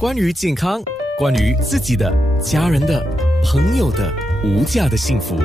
关于健康，关于自己的、家人的、朋友的无价的幸福，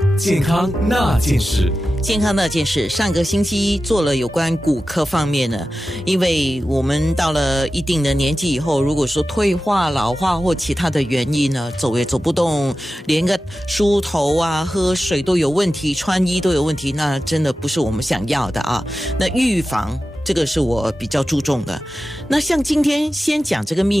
健康那件事。健康那件事，上个星期做了有关骨科方面的，因为我们到了一定的年纪以后，如果说退化、老化或其他的原因呢，走也走不动，连个梳头啊、喝水都有问题，穿衣都有问题，那真的不是我们想要的啊。那预防。这个是我比较注重的。那像今天先讲这个泌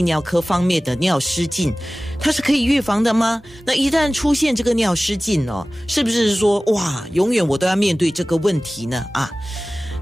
尿科方面的尿失禁，它是可以预防的吗？那一旦出现这个尿失禁哦，是不是说哇，永远我都要面对这个问题呢？啊，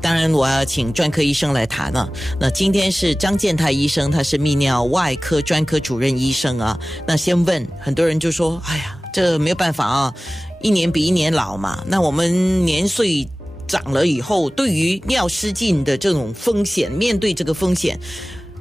当然我要请专科医生来谈了。那今天是张建泰医生，他是泌尿外科专科主任医生啊。那先问很多人就说，哎呀，这没有办法啊，一年比一年老嘛。那我们年岁。长了以后，对于尿失禁的这种风险，面对这个风险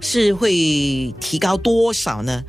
是会提高多少呢？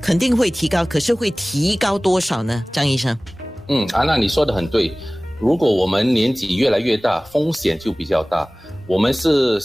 肯定会提高，可是会提高多少呢？张医生，嗯，安娜，你说的很对。如果我们年纪越来越大，风险就比较大。我们是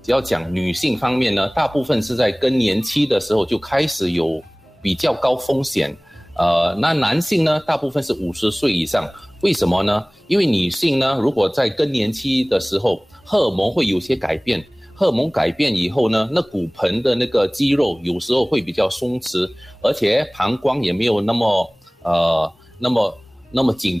要讲女性方面呢，大部分是在更年期的时候就开始有比较高风险。呃，那男性呢，大部分是五十岁以上。为什么呢？因为女性呢，如果在更年期的时候，荷尔蒙会有些改变，荷尔蒙改变以后呢，那骨盆的那个肌肉有时候会比较松弛，而且膀胱也没有那么呃那么那么紧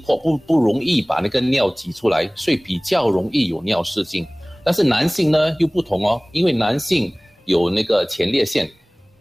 迫，不不容易把那个尿挤出来，所以比较容易有尿失禁。但是男性呢又不同哦，因为男性有那个前列腺，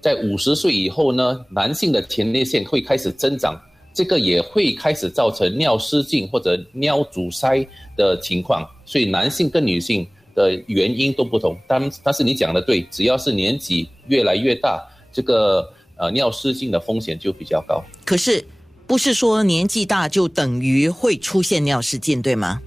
在五十岁以后呢，男性的前列腺会开始增长。这个也会开始造成尿失禁或者尿阻塞的情况，所以男性跟女性的原因都不同。但但是你讲的对，只要是年纪越来越大，这个呃尿失禁的风险就比较高。可是不是说年纪大就等于会出现尿失禁，对吗？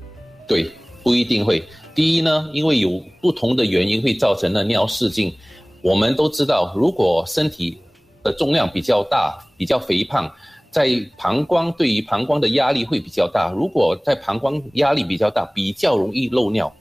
对，不一定会。第一呢，因为有不同的原因会造成的尿失禁。我们都知道，如果身体的重量比较大、比较肥胖。在膀胱对于膀胱的压力会比较大，如果在膀胱压力比较大，比较容易漏尿。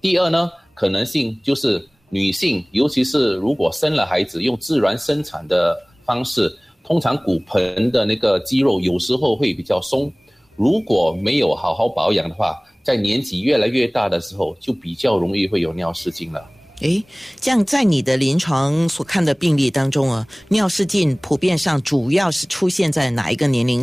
第二呢，可能性就是女性，尤其是如果生了孩子，用自然生产的方式，通常骨盆的那个肌肉有时候会比较松，如果没有好好保养的话，在年纪越来越大的时候，就比较容易会有尿失禁了。诶，这样在你的临床所看的病例当中啊，尿失禁普遍上主要是出现在哪一个年龄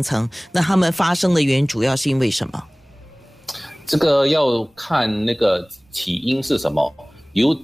层？那他们发生的原因主要是因为什么？这个要看那个起因是什么。尤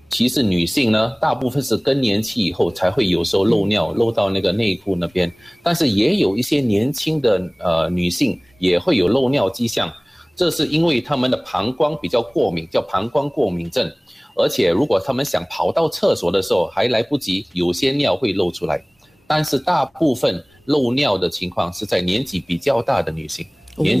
其是女性呢，大部分是更年期以后才会有时候漏尿，漏到那个内裤那边。但是也有一些年轻的呃女性也会有漏尿迹象，这是因为她们的膀胱比较过敏，叫膀胱过敏症。而且，如果他们想跑到厕所的时候还来不及，有些尿会漏出来。但是大部分漏尿的情况是在年纪比较大的女性，年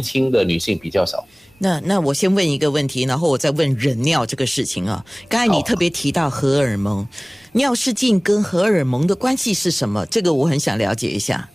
轻的女性比较少。那那我先问一个问题，然后我再问人尿这个事情啊。刚才你特别提到荷尔蒙，尿失禁跟荷尔蒙的关系是什么？这个我很想了解一下。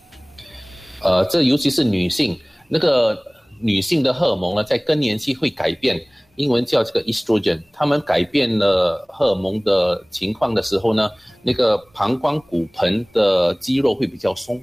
呃，这尤其是女性，那个女性的荷尔蒙呢，在更年期会改变。英文叫这个 estrogen，他们改变了荷尔蒙的情况的时候呢，那个膀胱骨盆的肌肉会比较松，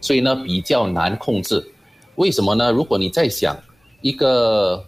所以呢比较难控制。为什么呢？如果你在想一个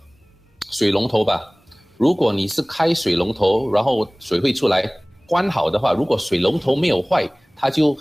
水龙头吧，如果你是开水龙头，然后水会出来，关好的话，如果水龙头没有坏，它就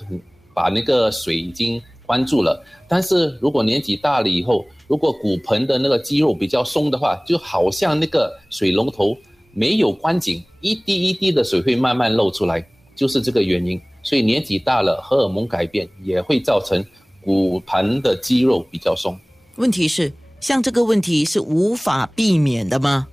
把那个水已经关注了。但是如果年纪大了以后，如果骨盆的那个肌肉比较松的话，就好像那个水龙头没有关紧，一滴一滴的水会慢慢漏出来，就是这个原因。所以年纪大了，荷尔蒙改变也会造成骨盆的肌肉比较松。问题是，像这个问题是无法避免的吗？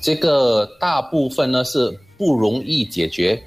这个大部分呢是不容易解决，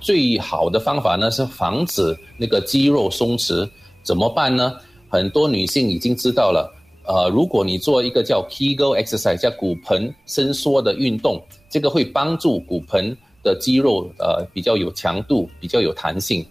最好的方法呢是防止那个肌肉松弛。怎么办呢？很多女性已经知道了。呃，如果你做一个叫 Kegel exercise，叫骨盆伸缩的运动，这个会帮助骨盆的肌肉呃比较有强度，比较有弹性。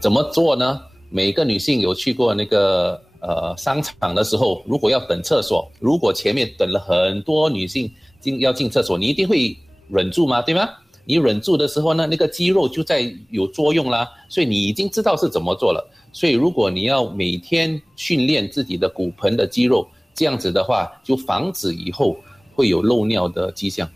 怎么做呢？每个女性有去过那个呃商场的时候，如果要等厕所，如果前面等了很多女性进要进厕所，你一定会忍住吗？对吗？你忍住的时候呢，那个肌肉就在有作用啦，所以你已经知道是怎么做了。所以如果你要每天训练自己的骨盆的肌肉，这样子的话，就防止以后会有漏尿的迹象。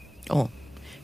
哦，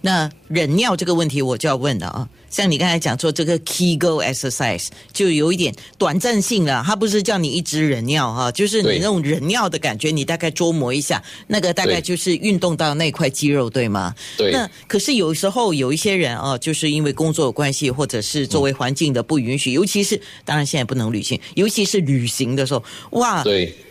那忍尿这个问题我就要问了啊。像你刚才讲说这个 Kegel exercise 就有一点短暂性了，它不是叫你一直忍尿哈，就是你那种忍尿的感觉，你大概捉摸一下，那个大概就是运动到那块肌肉，对吗？对。那可是有时候有一些人啊，就是因为工作关系，或者是周围环境的不允许，尤其是当然现在不能旅行，尤其是旅行的时候，哇。对。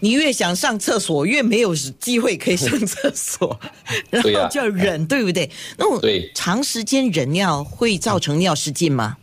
你越想上厕所，越没有机会可以上厕所，然后就要忍，对不对？那我长时间忍尿会造成尿失禁吗？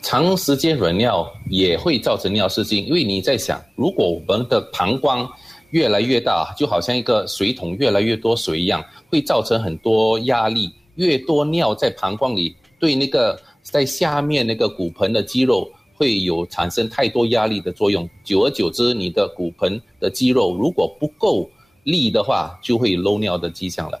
长时间忍尿也会造成尿失禁，因为你在想，如果我们的膀胱越来越大，就好像一个水桶越来越多水一样，会造成很多压力，越多尿在膀胱里，对那个在下面那个骨盆的肌肉。会有产生太多压力的作用，久而久之，你的骨盆的肌肉如果不够力的话，就会漏尿的迹象了。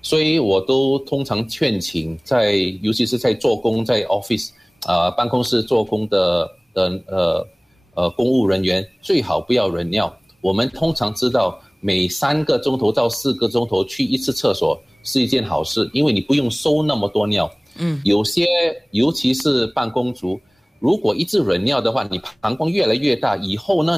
所以我都通常劝请在，尤其是在做工在 office 啊办公室做工的的呃呃公务人员，最好不要忍尿。我们通常知道，每三个钟头到四个钟头去一次厕所是一件好事，因为你不用收那么多尿。嗯，有些尤其是办公族。如果一直忍尿的话，你膀胱越来越大，以后呢，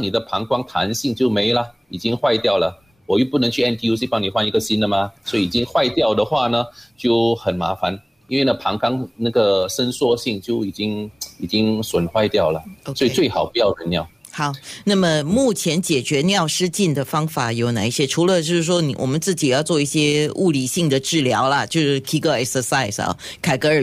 你的膀胱弹性就没了，已经坏掉了。我又不能去 NTUC 帮你换一个新的吗？所以已经坏掉的话呢，就很麻烦，因为呢，膀胱那个伸缩性就已经已经损坏掉了，所以最好不要忍尿。好，那么目前解决尿失禁的方法有哪一些？除了就是说，你我们自己要做一些物理性的治疗啦，就是 Kegel exercise 啊，凯格尔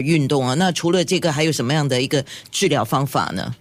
运动啊。那除了这个，还有什么样的一个治疗方法呢？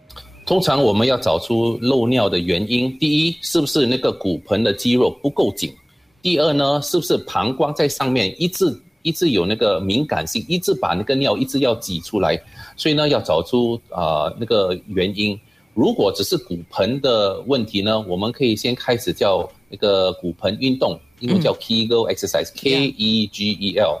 通常我们要找出漏尿的原因。第一，是不是那个骨盆的肌肉不够紧？第二呢，是不是膀胱在上面一直一直有那个敏感性，一直把那个尿一直要挤出来？所以呢，要找出啊那个原因。如果只是骨盆的问题呢，我们可以先开始叫那个骨盆运动，英文叫 Kegel exercise，K E G E L。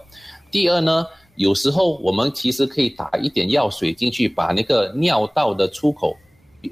第二呢，有时候我们其实可以打一点药水进去，把那个尿道的出口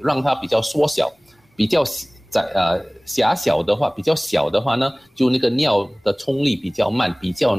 让它比较缩小，比较窄呃狭小的话，比较小的话呢，就那个尿的冲力比较慢，比较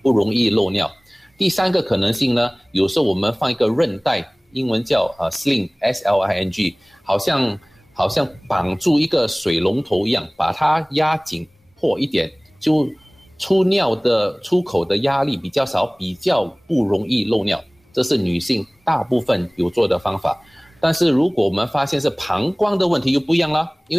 不容易漏尿。第三个可能性呢，有时候我们放一个韧带。英文叫呃 sling，s l i n g，好像好像绑住一个水龙头一样，把它压紧破一点，就出尿的出口的压力比较少，比较不容易漏尿。这是女性大部分有做的方法。但是如果我们发现是膀胱的问题，又不一样了，因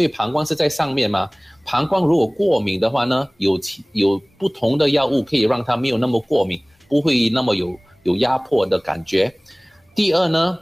为膀胱是在上面嘛。膀胱如果过敏的话呢，有有不同的药物可以让它没有那么过敏，不会那么有有压迫的感觉。第二呢，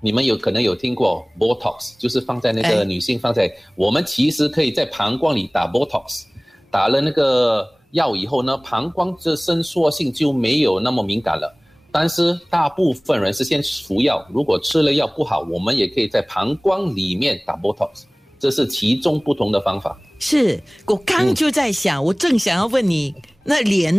你们有可能有听过 Botox，就是放在那个女性放在我们其实可以在膀胱里打 Botox，打了那个药以后呢，膀胱的伸缩性就没有那么敏感了。但是大部分人是先服药，如果吃了药不好，我们也可以在膀胱里面打 Botox，这是其中不同的方法。是我刚就在想，我正想要问你。那脸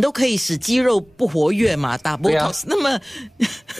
都可以使肌肉不活跃嘛？打 Botox，那么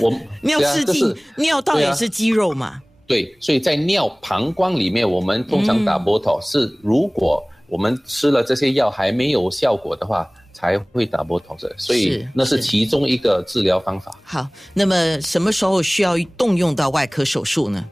我 尿失禁，尿道也是肌肉嘛？对，所以在尿膀胱里面，我们通常打 Botox 是如果我们吃了这些药还没有效果的话，才会打 Botox。所以那是其中一个治疗方法。好，那么什么时候需要动用到外科手术呢？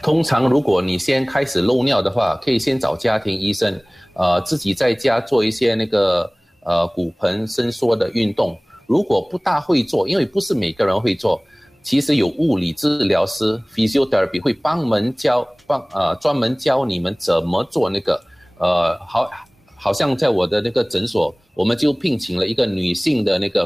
通常如果你先开始漏尿的话，可以先找家庭医生，呃，自己在家做一些那个。呃，骨盆伸缩的运动，如果不大会做，因为不是每个人会做，其实有物理治疗师 （physiotherapy） 会帮们教，帮呃专门教你们怎么做那个，呃，好，好像在我的那个诊所，我们就聘请了一个女性的那个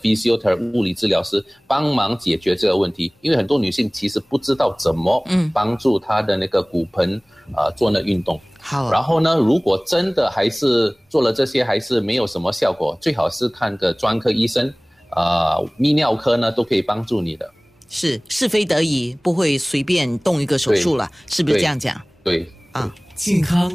physiotherapy 物理治疗师，帮忙解决这个问题，因为很多女性其实不知道怎么帮助她的那个骨盆啊做那运动。好，然后呢？如果真的还是做了这些，还是没有什么效果，最好是看个专科医生，呃，泌尿科呢都可以帮助你的。是是非得已，不会随便动一个手术了，是不是这样讲？对，啊，健康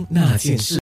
那件事。